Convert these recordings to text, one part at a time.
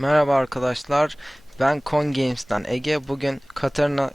Merhaba arkadaşlar. Ben Con Games'ten Ege. Bugün Katarina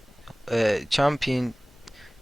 e, Champion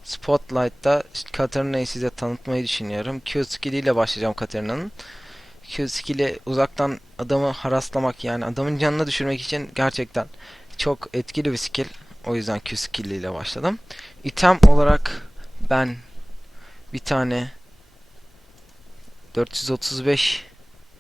Spotlight'ta Katarina'yı size tanıtmayı düşünüyorum. Q skill ile başlayacağım Katarina'nın. Q skill'i uzaktan adamı haraslamak yani adamın canını düşürmek için gerçekten çok etkili bir skill. O yüzden Q skill ile başladım. İtem olarak ben bir tane 435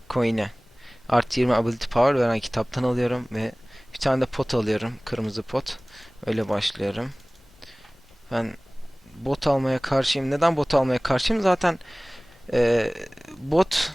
coin'e Artı 20 ability power veren kitaptan alıyorum ve bir tane de pot alıyorum. Kırmızı pot. Öyle başlıyorum. Ben bot almaya karşıyım. Neden bot almaya karşıyım? Zaten e, bot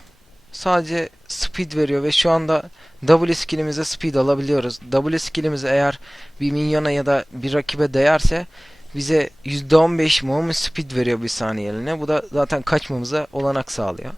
sadece speed veriyor ve şu anda W skillimize speed alabiliyoruz. W skillimiz eğer bir minyona ya da bir rakibe değerse bize %15 movement speed veriyor bir saniyeliğine. Bu da zaten kaçmamıza olanak sağlıyor.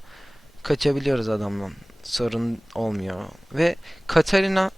Kaçabiliyoruz adamdan sorun olmuyor. Ve Katarina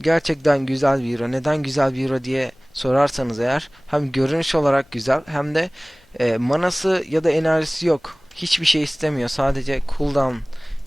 gerçekten güzel bir hero. Neden güzel bir hero diye sorarsanız eğer hem görünüş olarak güzel hem de e, manası ya da enerjisi yok. Hiçbir şey istemiyor. Sadece cooldown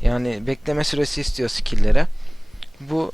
yani bekleme süresi istiyor skill'lere. Bu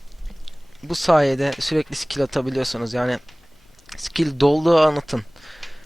bu sayede sürekli skill atabiliyorsunuz. Yani skill dolduğu an atın.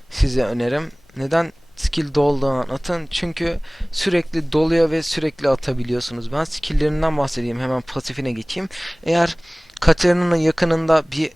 Size önerim. Neden skill dolduğu an atın? Çünkü sürekli doluyor ve sürekli atabiliyorsunuz. Ben skill'lerinden bahsedeyim. Hemen pasifine geçeyim. Eğer Katarina'nın yakınında bir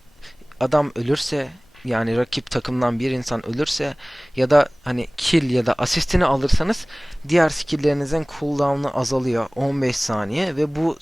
adam ölürse yani rakip takımdan bir insan ölürse ya da hani kill ya da asistini alırsanız diğer skill'lerinizin cooldown'u azalıyor 15 saniye ve bu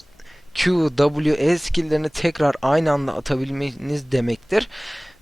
Q, W, E skill'lerini tekrar aynı anda atabilmeniz demektir.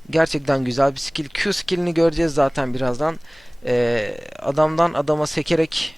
Gerçekten güzel bir skill. Q skill'ini göreceğiz zaten birazdan. Ee, adamdan adama sekerek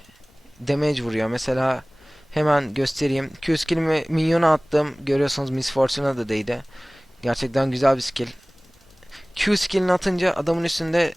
damage vuruyor. Mesela hemen göstereyim. Q skill'imi minyona attım. Görüyorsunuz Miss Fortune'a da değdi. Gerçekten güzel bir skill. Q skill'ini atınca adamın üstünde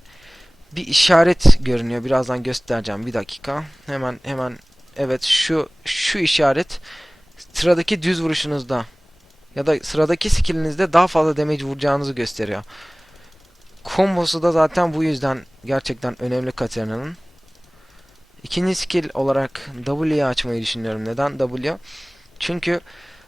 bir işaret görünüyor. Birazdan göstereceğim. Bir dakika. Hemen hemen evet şu şu işaret sıradaki düz vuruşunuzda ya da sıradaki skill'inizde daha fazla damage vuracağınızı gösteriyor. Kombosu da zaten bu yüzden gerçekten önemli Katarina'nın. İkinci skill olarak W'yi açmayı düşünüyorum. Neden W? Çünkü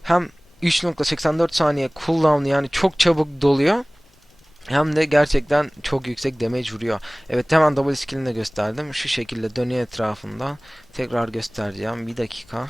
hem 3.84 saniye cooldown yani çok çabuk doluyor. Hem de gerçekten çok yüksek damage vuruyor. Evet hemen W skillini de gösterdim. Şu şekilde dönüyor etrafında. Tekrar göstereceğim. Bir dakika.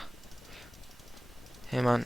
Hemen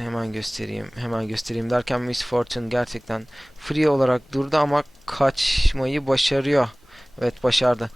hemen göstereyim. Hemen göstereyim derken Miss Fortune gerçekten free olarak durdu ama kaçmayı başarıyor. Evet başardı.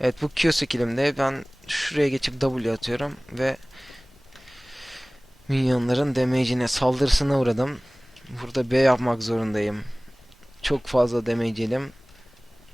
Evet bu Q skillimde ben şuraya geçip W atıyorum ve minyonların damage'ine saldırısına uğradım. Burada B yapmak zorundayım. Çok fazla damage.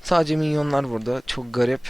Sadece minyonlar burada. Çok garip.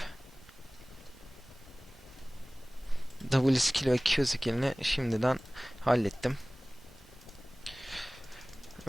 W skill ve Q skillini şimdiden hallettim.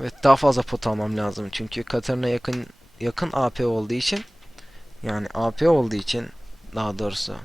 Evet daha fazla pot almam lazım çünkü Katarina yakın yakın AP olduğu için yani AP olduğu için daha doğrusu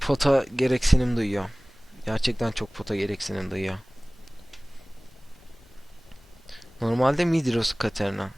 pota gereksinim duyuyor. Gerçekten çok pota gereksinim duyuyor. Normalde mid hero'su Katarina.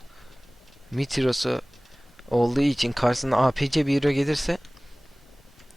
Mid hero'su olduğu için karşısına APC bir hero gelirse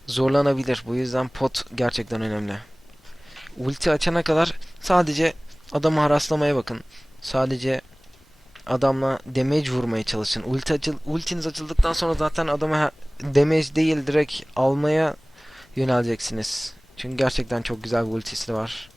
zorlanabilir. Bu yüzden pot gerçekten önemli. Ulti açana kadar sadece adamı haraslamaya bakın. Sadece adamla damage vurmaya çalışın. Ulti açıl ultiniz açıldıktan sonra zaten adama damage değil direkt almaya yöneleceksiniz. Çünkü gerçekten çok güzel bir ultisi var.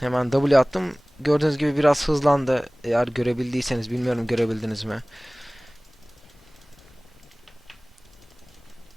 Hemen W attım. Gördüğünüz gibi biraz hızlandı. Eğer görebildiyseniz bilmiyorum görebildiniz mi?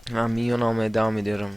Hemen minyon almaya devam ediyorum.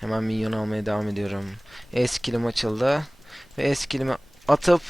Hemen minyon almaya devam ediyorum. E skillim açıldı. Ve E skillimi atıp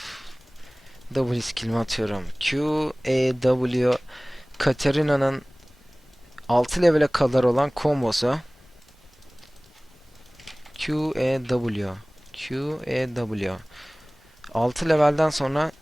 W skillimi atıyorum. Q, E, W Katarina'nın 6 levele kadar olan kombosu. Q, E, W Q, E, W 6 levelden sonra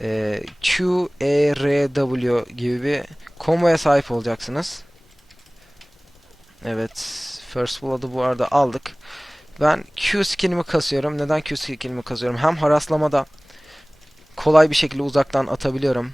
e, Q, E, R, W gibi bir komboya sahip olacaksınız. Evet. First Blood'ı bu arada aldık. Ben Q skillimi kasıyorum. Neden Q skillimi kasıyorum? Hem haraslamada kolay bir şekilde uzaktan atabiliyorum.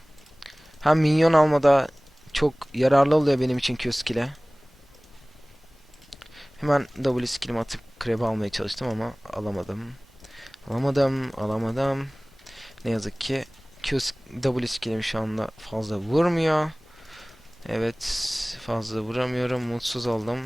Hem minyon almada çok yararlı oluyor benim için Q skill'e. Hemen W skillimi atıp krep almaya çalıştım ama alamadım. Alamadım, alamadım. Ne yazık ki Q W skillim şu anda fazla vurmuyor. Evet, fazla vuramıyorum. Mutsuz oldum.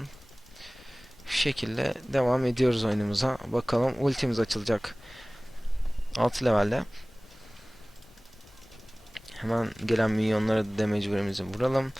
Şu şekilde devam ediyoruz oyunumuza. Bakalım ultimiz açılacak. 6 levelde. Hemen gelen minyonlara da damage verimizi vuralım.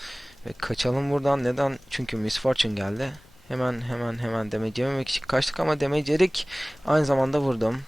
Ve kaçalım buradan. Neden? Çünkü Miss Fortune geldi. Hemen hemen hemen damage yememek için kaçtık ama damage yedik. Aynı zamanda vurdum.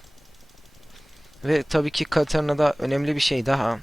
Ve tabii ki Katarina'da önemli bir şey daha.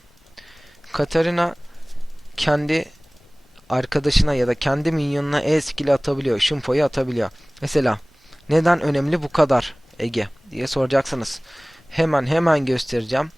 Katarina kendi arkadaşına ya da kendi minyonuna E skill'i atabiliyor. Shumpo'yu atabiliyor. Mesela neden önemli bu kadar Ege diye soracaksınız. Hemen hemen göstereceğim.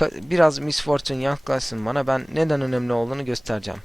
Biraz Miss Fortune yaklaşsın bana. Ben neden önemli olduğunu göstereceğim.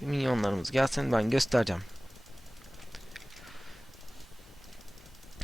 Minyonlarımız gelsin ben göstereceğim.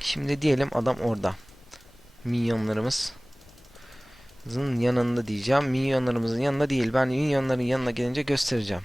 Şimdi diyelim adam orada. Minyonlarımız Zın yanında diyeceğim. Minyonlarımızın yanında değil. Ben minyonların yanına gelince göstereceğim.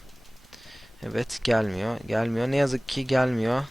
Evet gelmiyor. Gelmiyor. Ne yazık ki gelmiyor.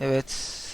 Evet.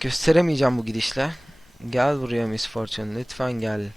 Gösteremeyeceğim bu gidişle. Gel buraya Miss Fortune. Lütfen gel.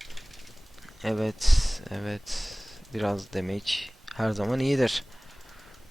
Evet. Evet. Biraz damage. Her zaman iyidir.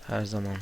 Her zaman.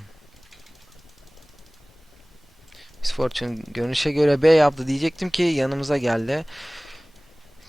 Miss Fortune görünüşe göre B yaptı diyecektim ki yanımıza geldi.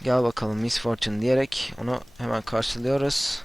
Gel bakalım Miss Fortune diyerek onu hemen karşılıyoruz.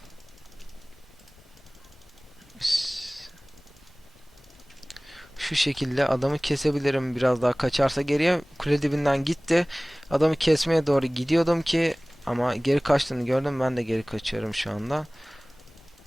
Şu şekilde adamı kesebilirim biraz daha kaçarsa geriye. Kule dibinden gitti. Adamı kesmeye doğru gidiyordum ki ama geri kaçtığını gördüm. Ben de geri kaçıyorum şu anda.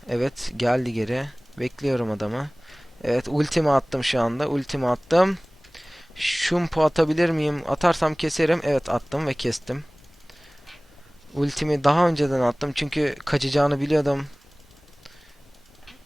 Evet geldi geri. Bekliyorum adamı. Evet ultimi attım şu anda. Ultimi attım. Şumpu atabilir miyim? Atarsam keserim. Evet attım ve kestim. Ultimi daha önceden attım çünkü kaçacağını biliyordum.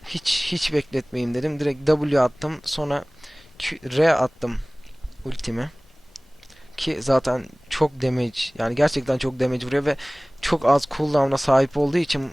Hiç hiç bekletmeyeyim dedim. Direkt W attım. Sonra Q, R attım ultimi. Ki zaten çok damage yani gerçekten çok damage vuruyor ve çok az cooldown'a sahip olduğu için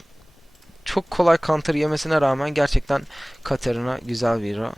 çok kolay counter yemesine rağmen gerçekten Katarina güzel bir hero.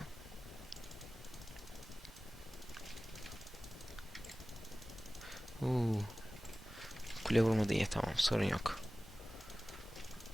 Uuu. Kule vurmadı iyi tamam sorun yok.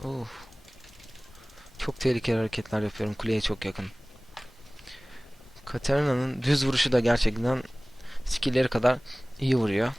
Uf. Çok tehlikeli hareketler yapıyorum kuleye çok yakın. Katarina'nın düz vuruşu da gerçekten skill'leri kadar iyi vuruyor.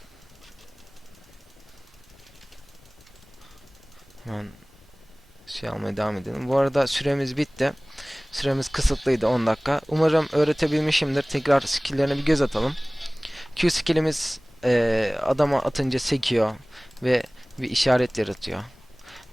Hemen şey almaya devam edelim. Bu arada süremiz bitti. Süremiz kısıtlıydı 10 dakika. Umarım öğretebilmişimdir. Tekrar skill'lerine bir göz atalım. Q skill'imiz e, adama atınca sekiyor ve bir işaret yaratıyor.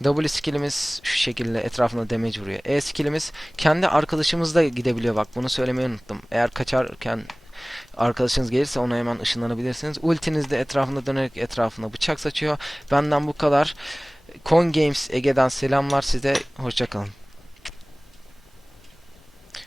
W skillimiz şu şekilde etrafına damage vuruyor. E skillimiz kendi arkadaşımızda gidebiliyor bak bunu söylemeyi unuttum. Eğer kaçarken arkadaşınız gelirse ona hemen ışınlanabilirsiniz. Ultiniz de etrafında dönerek etrafına bıçak saçıyor. Benden bu kadar. Con Games Ege'den selamlar size. Hoşçakalın.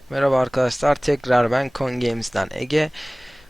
Merhaba arkadaşlar. Tekrar ben Con Games'ten Ege.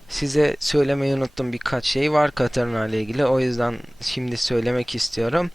Size söylemeyi unuttum birkaç şey var Katarina ile ilgili. O yüzden şimdi söylemek istiyorum.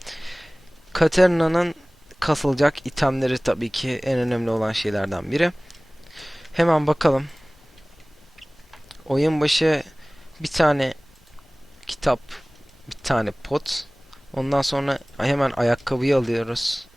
Katarina'nın kasılacak itemleri tabii ki en önemli olan şeylerden biri. Hemen bakalım. Oyun başı bir tane kitap, bir tane pot. Ondan sonra hemen ayakkabıyı alıyoruz.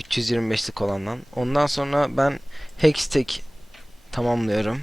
325'lik olandan. Ondan sonra ben Hextech tamamlıyorum.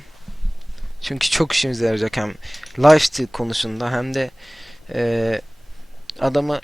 Çünkü çok işimize yarayacak hem lifesteal konusunda hem de e, adamı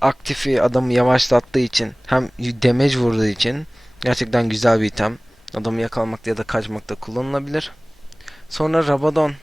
aktifi adamı yavaşlattığı için hem damage vurduğu için gerçekten güzel bir item. Adamı yakalamakta ya da kaçmakta kullanılabilir. Sonra Rabadon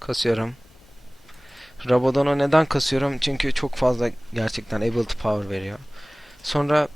kasıyorum. Rabadon'u neden kasıyorum? Çünkü çok fazla gerçekten ability power veriyor. Sonra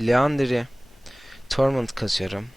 Leandri Torment kasıyorum.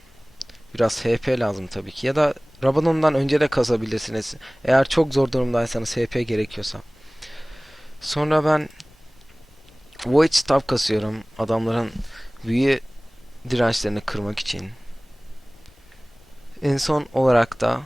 Biraz HP lazım tabii ki. Ya da Rabadon'dan önce de kasabilirsiniz. Eğer çok zor durumdaysanız HP gerekiyorsa. Sonra ben Void Staff kasıyorum. Adamların büyü dirençlerini kırmak için. En son olarak da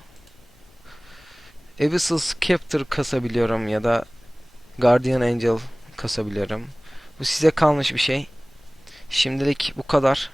Abyssal Scepter kasabiliyorum ya da Guardian Angel kasabiliyorum. Bu size kalmış bir şey. Şimdilik bu kadar.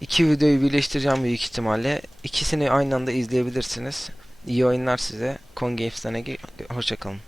İki videoyu birleştireceğim büyük ihtimalle. İkisini aynı anda izleyebilirsiniz. İyi oyunlar size. Con Games'ten hoşçakalın.